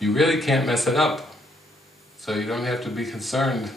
you really can't mess it up. So you don't have to be concerned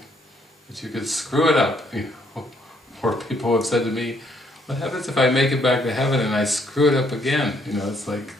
that you could screw it up. You know, or people have said to me, "What happens if I make it back to heaven and I screw it up again?" You know, it's like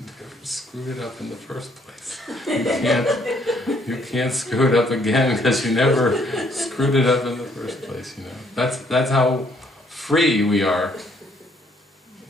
you screwed it up in the first place. You can't, you can't screw it up again because you never screwed it up in the first place. You know, that's that's how free we are.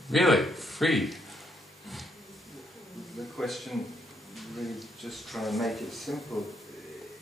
Really free. The question, just trying to make it simple,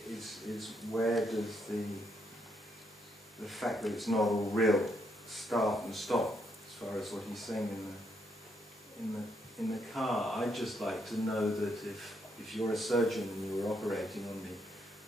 is is where does the the fact that it's not all real start and stop as far as what he's saying in the in the in the car. I'd just like to know that if if you're a surgeon and you were operating on me,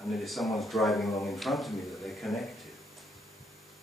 and that if someone's driving along in front of me, that they're connected.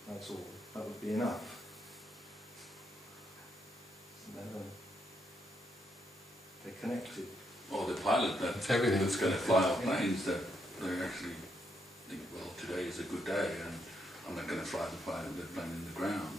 That's all. That would be enough. They're connected. Or the pilot that, everything. that's going to fly our planes that they actually think, well, today is a good day and I'm not going to fly the plane, the plane in the ground.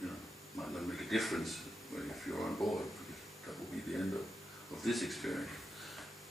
You know, might not make a difference if you're on board because that will be the end of, of this experience.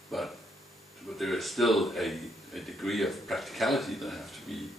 But but there is still a, a degree of practicality that have to be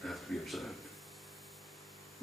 that have to be observed.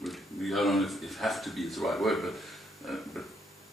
We, we don't know if, if have to be is the right word, but uh, but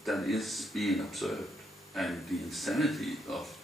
that is being observed, and the insanity of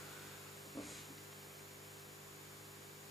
of,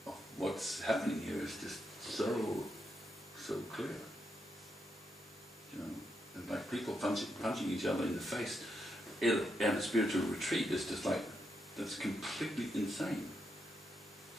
of what's happening here is just so so clear. You know, and like people punching, punching each other in the face in, in a spiritual retreat is just like that's completely insane.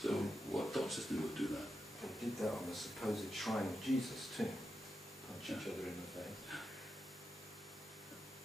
So mm. what thought system would do that? They did that on the supposed shrine of Jesus too. Punch each other in the.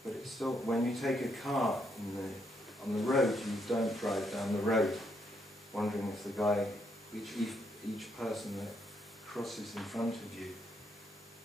But it's still, when you take a car the, on the road, you don't drive down the road wondering if the guy, each, each, each person that crosses in front of you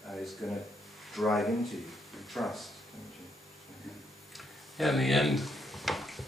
uh, is going to drive into you. You trust, don't you? Yeah, in the end,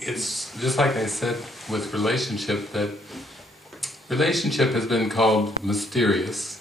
it's just like I said with relationship that relationship has been called mysterious.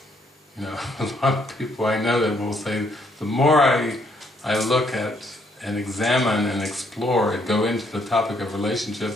You know, a lot of people I know that will say the more I I look at and examine and explore and go into the topic of relationship,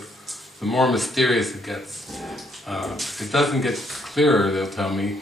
the more mysterious it gets. Uh, it doesn't get clearer, they'll tell me.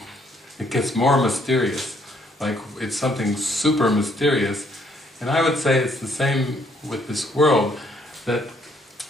It gets more mysterious, like it's something super mysterious. And I would say it's the same with this world, that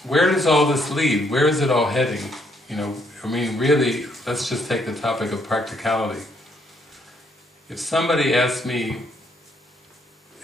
where does all this lead? Where is it all heading? You know, I mean, really, let's just take the topic of practicality. If somebody asked me,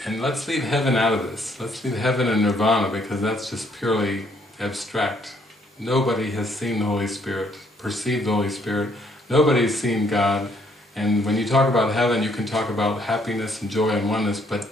and let's leave heaven out of this, let's leave heaven and nirvana because that's just purely abstract. Nobody has seen the Holy Spirit, perceived the Holy Spirit, nobody's seen God, and when you talk about heaven, you can talk about happiness and joy and oneness, but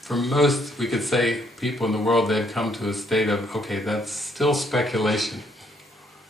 for most, we could say, people in the world, they've come to a state of, okay, that's still speculation.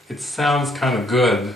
It sounds kind of good,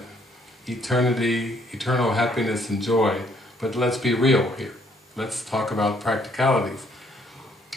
eternity, eternal happiness and joy, but let's be real here. Let's talk about practicalities.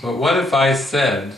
But what if I said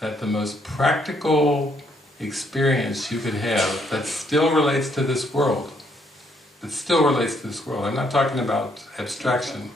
that the most practical experience you could have that still relates to this world, that still relates to this world, I'm not talking about abstraction,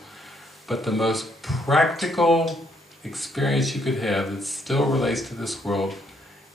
but the most practical experience you could have that still relates to this world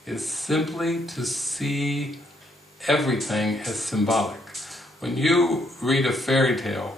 is simply to see everything as symbolic. When you read a fairy tale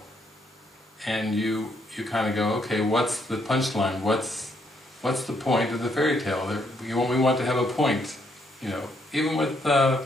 and you you kind of go, okay, what's the punchline? What's what's the point of the fairy tale? There, we want, we want to have a point, you know. Even with uh,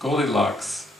Goldilocks,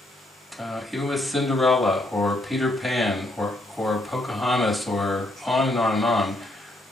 uh, even with Cinderella or Peter Pan or or Pocahontas or on and on and on,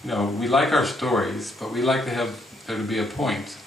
you know, we like our stories, but we like to have there to be a point.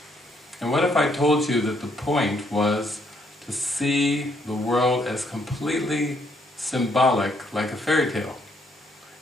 And what if I told you that the point was to see the world as completely symbolic, like a fairy tale?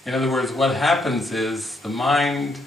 In other words, what happens is the mind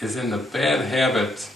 is in the bad habit,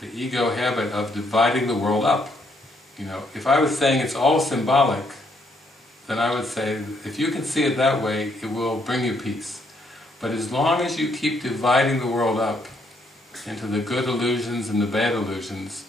the ego habit of dividing the world up. You know, if I was saying it's all symbolic, then I would say, if you can see it that way, it will bring you peace. But as long as you keep dividing the world up into the good illusions and the bad illusions,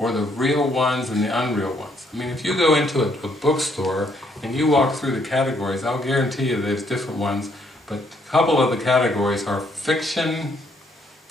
or the real ones and the unreal ones. I mean, if you go into a, a bookstore and you walk through the categories, I'll guarantee you there's different ones, but a couple of the categories are fiction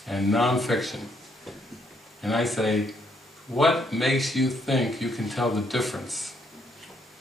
and non-fiction. And I say, what makes you think you can tell the difference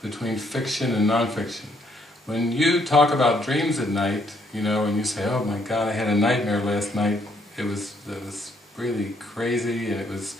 between fiction and nonfiction? When you talk about dreams at night, you know, and you say, oh my God, I had a nightmare last night, it was, it was really crazy and it was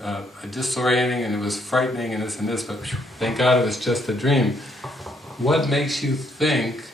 uh, disorienting and it was frightening and this and this, but thank God it was just a dream. What makes you think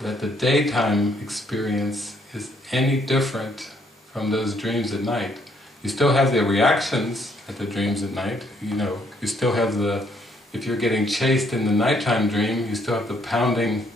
that the daytime experience is any different from those dreams at night? You still have the reactions at the dreams at night, you know, you still have the, if you're getting chased in the nighttime dream, you still have the pounding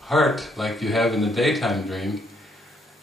heart like you have in the daytime dream.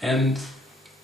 And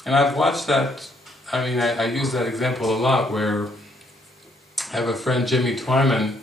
and I've watched that, I mean, I, I use that example a lot where I have a friend, Jimmy Twyman,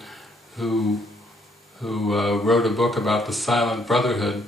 who who uh, wrote a book about the Silent Brotherhood,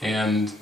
and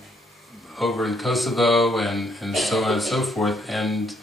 over in Kosovo and, and so on and so forth, and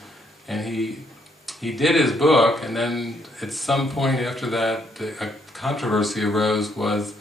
and he he did his book, and then at some point after that, a controversy arose. Was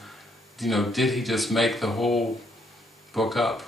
you know, did he just make the whole book up?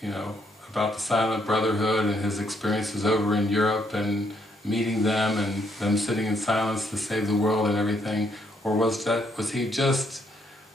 You know, about the Silent Brotherhood and his experiences over in Europe and meeting them and them sitting in silence to save the world and everything, or was that was he just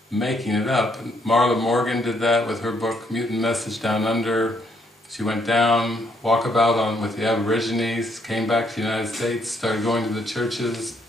making it up? Marlo Morgan did that with her book Mutant Message Down Under. She went down, walkabout on with the Aborigines, came back to the United States, started going to the churches,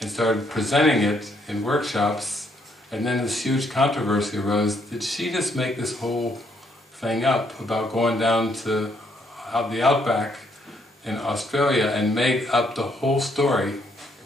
and started presenting it in workshops. And then this huge controversy arose. Did she just make this whole thing up about going down to out the outback in Australia and make up the whole story,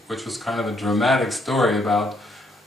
which was kind of a dramatic story about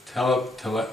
tele tele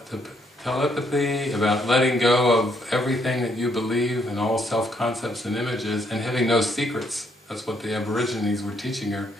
telepathy, about letting go of everything that you believe and all self-concepts and images and having no secrets. That's what the Aborigines were teaching her.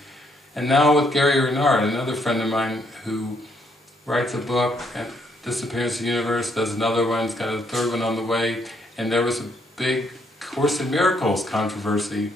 And now with Gary Renard, another friend of mine who writes a book, Disappearance of the Universe, does another one, he's got a third one on the way, and there was a big Course in Miracles controversy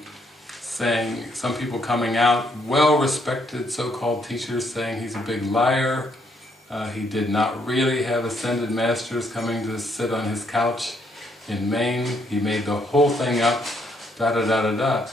saying, some people coming out, well-respected so-called teachers saying he's a big liar, uh, he did not really have ascended masters coming to sit on his couch in Maine, he made the whole thing up, da da da da da.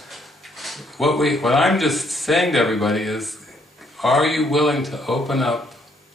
What, we, what I'm just saying to everybody is, are you willing to open up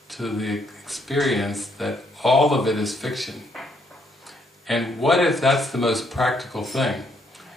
to the experience that all of it is fiction? And what if that's the most practical thing?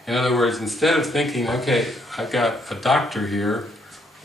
In other words, instead of thinking, okay, I've got a doctor here,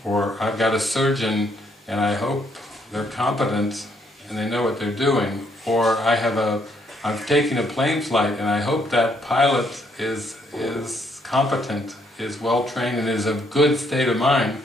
or I've got a surgeon, and I hope they're competent and they know what they're doing, or I have a, I'm taking a plane flight and I hope that pilot is, is competent, is well trained and is of good state of mind,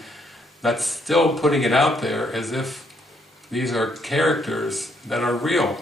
that's still putting it out there as if these are characters that are real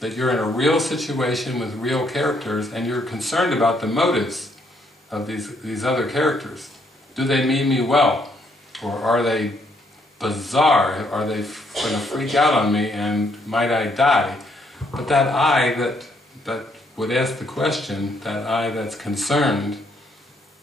that you're in a real situation with real characters and you're concerned about the motives of these, these other characters. Do they mean me well? Or are they bizarre? Are they going to freak out on me and might I die? But that I that, that would ask the question, that I that's concerned,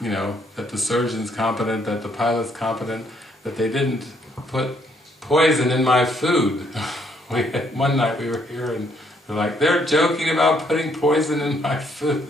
you know, that the surgeon's competent, that the pilot's competent, that they didn't put poison in my food. we one night we were here and they're like, they're joking about putting poison in my food.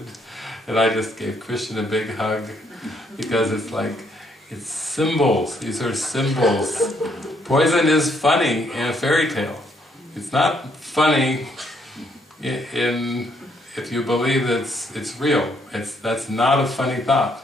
And I just gave Christian a big hug because it's like, it's symbols. These are symbols. Poison is funny in a fairy tale. It's not funny in, if you believe it's it's real. It's that's not a funny thought.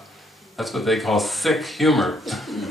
That's what they call sick humor.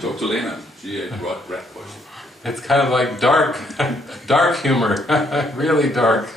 Talk to Lena. She ate rat poison. It's kind of like dark, dark humor, really dark.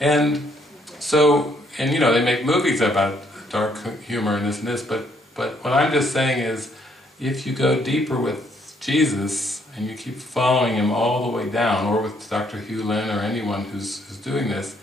And so, and you know, they make movies about dark humor and this and this, but, but what I'm just saying is, if you go deeper with Jesus, and you keep following him all the way down, or with Dr. Hew Len or anyone who's, who's doing this,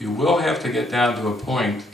you will have to get down to a point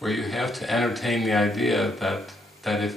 where you have to entertain the idea that, that if,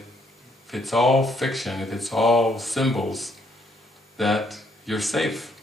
if it's all fiction, if it's all symbols, that you're safe